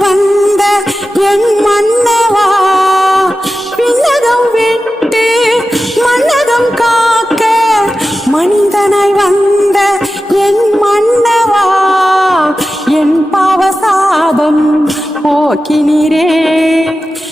வந்த என் மன்னவா? விண்ணகம் விட்டு மன்னகம் காக்க மனிதனாய் வந்த என் மன்னவா? என் பாவசாபம் போக்கினீரே.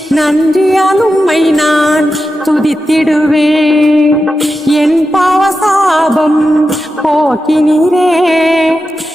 நன்றியால் உம்மை நான் துதித்திடுவேன். என் பாவசாபம் போக்கினீரே.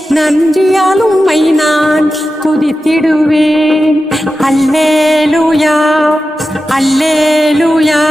நன்றியால் உம்மை நான் துதித்திடுவேன். அல்லேலுயா அல்லேலுயா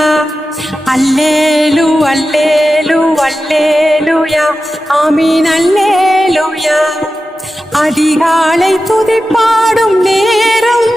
அல்லேலு அல்லேலு அல்லேலுயா. ஆமீன் அல்லேலுயா. அதிகாலை துதிப்பாடும் நேரம்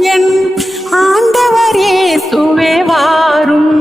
என் ஆண்டவரே சுவேவாரும்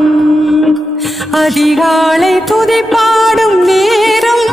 அதிகாலை துதிப்பாடும் நேரம்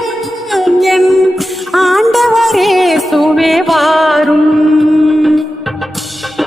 என் ஆண்டவரே சுவே